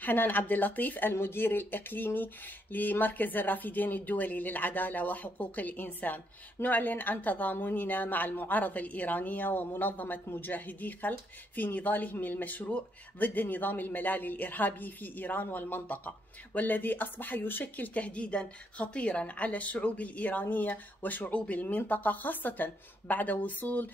حنان عبد اللطيف المدير الإقليمي لمركز الرافدين الدولي للعدالة وحقوق الإنسان. نعلن عن تضامننا مع المعارضة الإيرانية ومنظمة مجاهدي خلق في نضالهم المشروع ضد النظام الملالي الإرهابي في إيران والمنطقة والذي أصبح يشكل تهديدا خطيرا على الشعوب الإيرانية وشعوب المنطقة خاصة بعد وصول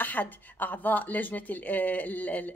أحد أعضاء لجنة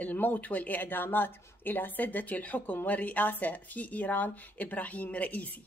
الموت والإعدامات إلى سدة الحكم والرئاسة في إيران إبراهيم رئيسي.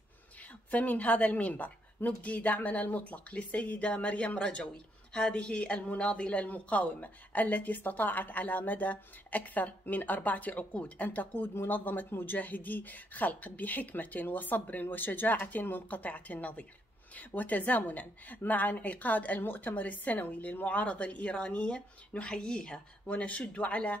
فمن هذا المنبر نبدي دعمنا المطلق للسيدة مريم رجوي هذه المناضلة المقاومة التي استطاعت على مدى أكثر من أربعة عقود أن تقود منظمة مجاهدي خلق بحكمة وصبر وشجاعة منقطعة النظير. وتزامنا مع انعقاد المؤتمر السنوي للمعارضة الإيرانية نحييها ونشد على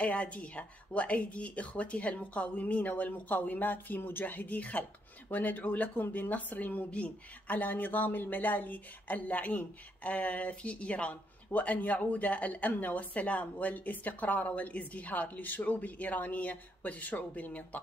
أياديها وأيدي إخوتها المقاومين والمقاومات في مجاهدي خلق. وندعو لكم بالنصر المبين على نظام الملالي اللعين آه، في إيران وأن يعود الأمن والسلام والاستقرار والازدهار للشعوب الإيرانية ولشعوب المنطقة.